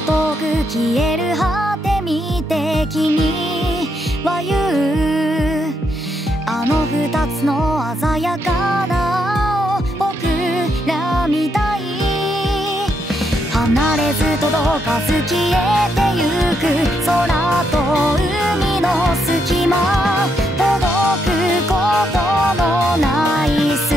遠く消える果て見て君。は言うあの二つの鮮やかな青僕らみたい。離れず届かず消えてゆく空と海の隙間。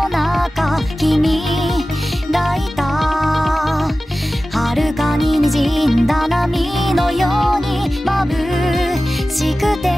の中君抱いた遥かに滲んだ波のように眩しくて。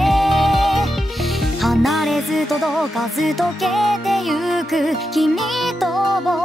離れず届かず溶けてゆく君と僕。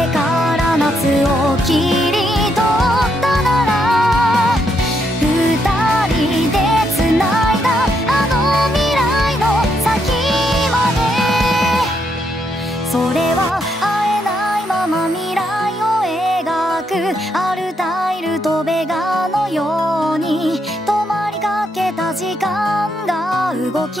動き出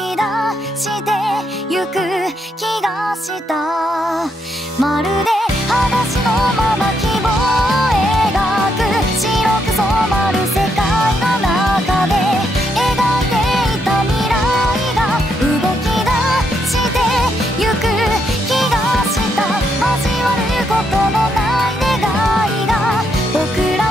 してゆく気がした